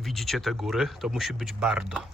Widzicie te góry? To musi być Bardo.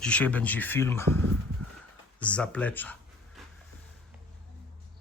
Dzisiaj będzie film z zaplecza.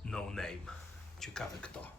No name. Ciekawe kto.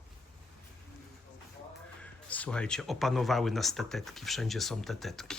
Słuchajcie, opanowały nas tetetki. Wszędzie są tetetki.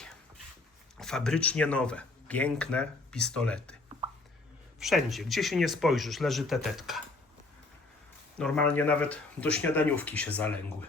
Fabrycznie nowe, piękne pistolety. Wszędzie, gdzie się nie spojrzysz, leży tetetka. Normalnie nawet do śniadaniówki się zalęgły.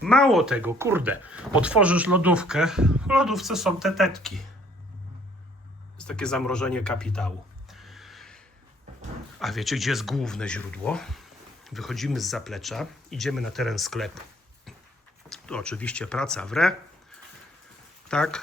Mało tego, kurde, otworzysz lodówkę, w lodówce są tetetki. Jest takie zamrożenie kapitału. A wiecie, gdzie jest główne źródło? Wychodzimy z zaplecza, idziemy na teren sklepu. Tu oczywiście praca w re. Tak.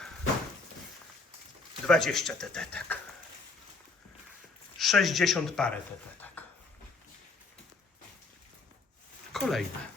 20 tetetek. 60 parę tetetek. Kolejne.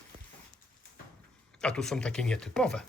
A tu są takie nietypowe.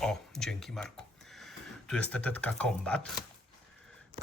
O, dzięki Marku. Tu jest tetetka kombat.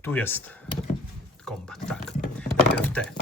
Tu jest kombat, tak. Najpierw te.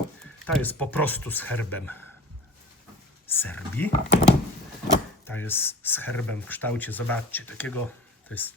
Ta jest po prostu z herbem Serbii. Ta jest z herbem w kształcie, zobaczcie, takiego, to jest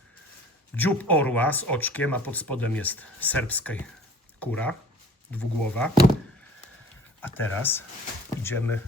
dziób orła z oczkiem, a pod spodem jest serbska kura, dwugłowa. A teraz idziemy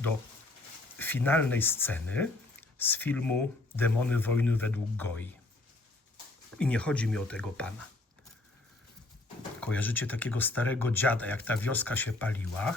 do finalnej sceny z filmu Demony wojny według Goi. I nie chodzi mi o tego pana. Kojarzycie takiego starego dziada, jak ta wioska się paliła,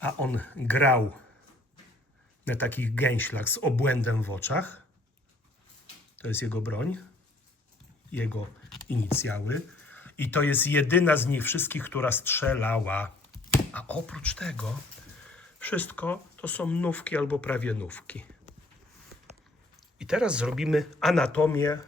a on grał na takich gęślach z obłędem w oczach. To jest jego broń, jego inicjały. I to jest jedyna z nich wszystkich, która strzelała. A oprócz tego, wszystko to są nówki albo prawie nówki. I teraz zrobimy anatomię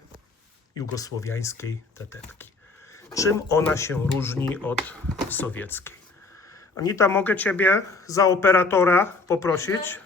jugosłowiańskiej tetetki. Czym ona się różni od sowieckiej? Anita, mogę Ciebie za operatora poprosić?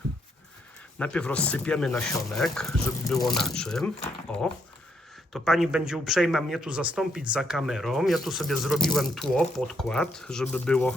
Najpierw rozsypiemy nasionek, żeby było na czym. O, to pani będzie uprzejma mnie tu zastąpić za kamerą. Ja tu sobie zrobiłem tło, podkład, żeby było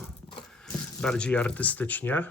bardziej artystycznie.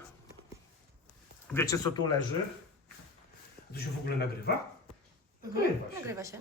Wiecie, co tu leży? To się w ogóle nagrywa? Nagrywa się. Nagrywa się.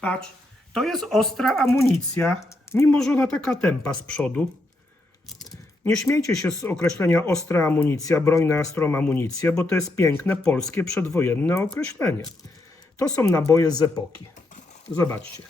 Patrz, to jest ostra amunicja, mimo że ona taka tempa z przodu. Nie śmiejcie się z określenia ostra amunicja, broń na ostrą amunicję, bo to jest piękne polskie przedwojenne określenie. To są naboje z epoki. Zobaczcie.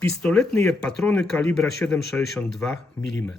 Pistoletny je patrony kalibra 7,62 mm.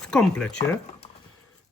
W komplecie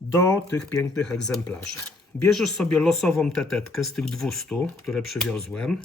do tych pięknych egzemplarzy. Bierzesz sobie losową tetetkę z tych 200, które przywiozłem.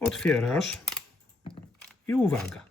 Otwierasz i uwaga.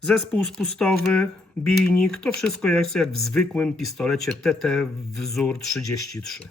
Zespół spustowy, bijnik, to wszystko jest jak w zwykłym pistolecie TT wzór 33.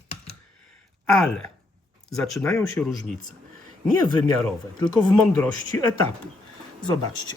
Ale zaczynają się różnice. Nie wymiarowe, tylko w mądrości etapu. Zobaczcie.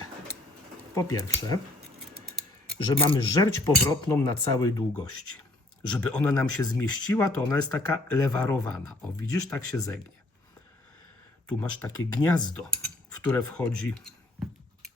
Po pierwsze, że mamy żerć powrotną na całej długości. Żeby ona nam się zmieściła, to ona jest taka lewarowana. O, widzisz, tak się zegnie. Tu masz takie gniazdo, w które wchodzi,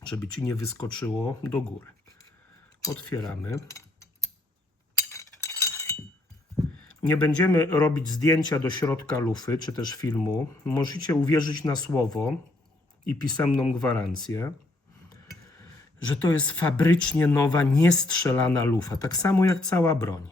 żeby ci nie wyskoczyło do góry. Otwieramy. Nie będziemy robić zdjęcia do środka lufy, czy też filmu. Możecie uwierzyć na słowo i pisemną gwarancję, że to jest fabrycznie nowa, niestrzelana lufa. Tak samo jak cała broń.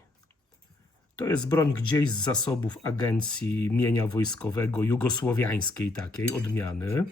To jest broń gdzieś z zasobów Agencji Mienia Wojskowego, jugosłowiańskiej takiej odmiany,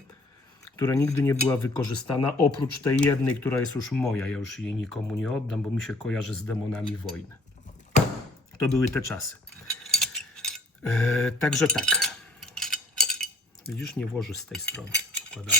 która nigdy nie była wykorzystana, oprócz tej jednej, która jest już moja. Ja już jej nikomu nie oddam, bo mi się kojarzy z demonami wojny. To były te czasy. E, także tak. Widzisz, nie włożysz z tej strony. Układamy.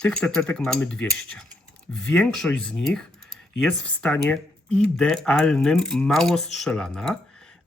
Tych tetetek mamy 200. Większość z nich jest w stanie idealnym, mało strzelana,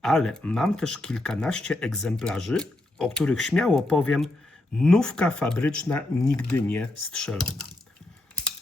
ale mam też kilkanaście egzemplarzy, o których śmiało powiem, nówka fabryczna nigdy nie strzelona.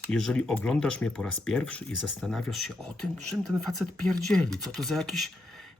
Jeżeli oglądasz mnie po raz pierwszy i zastanawiasz się o tym, czym ten facet pierdzieli, co to za jakiś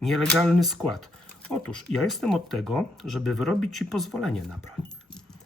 nielegalny skład. Otóż ja jestem od tego, żeby wyrobić Ci pozwolenie na broń.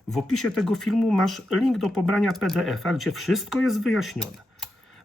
W opisie tego filmu masz link do pobrania PDF-a, gdzie wszystko jest wyjaśnione.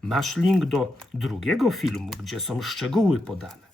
Masz link do drugiego filmu, gdzie są szczegóły podane.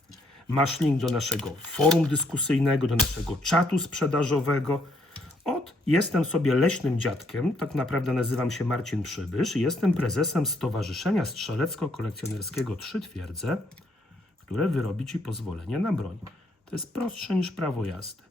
Masz link do naszego forum dyskusyjnego, do naszego czatu sprzedażowego. Od jestem sobie leśnym dziadkiem, tak naprawdę nazywam się Marcin Przybysz i jestem prezesem Stowarzyszenia Strzelecko-Kolekcjonerskiego Trzy Twierdze, które wyrobi Ci pozwolenie na broń. To jest prostsze niż prawo jazdy.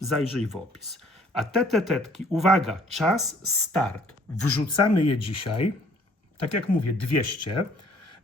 Zajrzyj w opis. A te tetetki, uwaga, czas, start. Wrzucamy je dzisiaj, tak jak mówię, 200.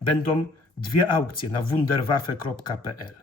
Będą dwie aukcje na wunderwaffe.pl.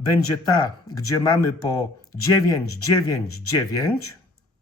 Będzie ta, gdzie mamy po 999,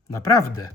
naprawdę,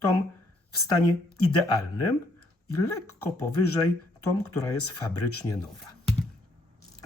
tą w stanie idealnym i lekko powyżej tą, która jest fabrycznie nowa.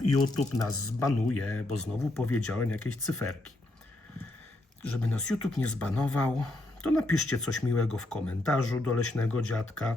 YouTube nas zbanuje, bo znowu powiedziałem jakieś cyferki. Żeby nas YouTube nie zbanował, to napiszcie coś miłego w komentarzu do leśnego dziadka.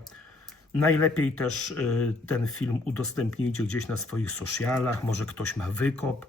Najlepiej też y, ten film udostępnijcie gdzieś na swoich socialach, może ktoś ma wykop.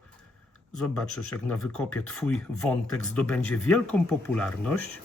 Zobaczysz, jak na wykopie twój wątek zdobędzie wielką popularność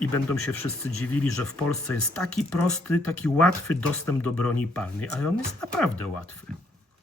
i będą się wszyscy dziwili, że w Polsce jest taki prosty, taki łatwy dostęp do broni palnej, ale on jest naprawdę łatwy.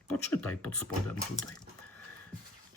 Poczytaj pod spodem tutaj.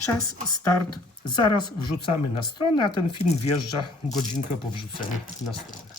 Czas, start, zaraz wrzucamy na stronę, a ten film wjeżdża godzinkę po wrzuceniu na stronę.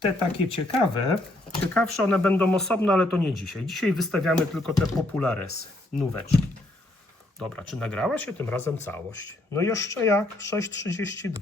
Te takie ciekawe, ciekawsze one będą osobno, ale to nie dzisiaj. Dzisiaj wystawiamy tylko te popularesy, nóweczki. Dobra, czy nagrała się tym razem całość? No jeszcze jak, 6.32.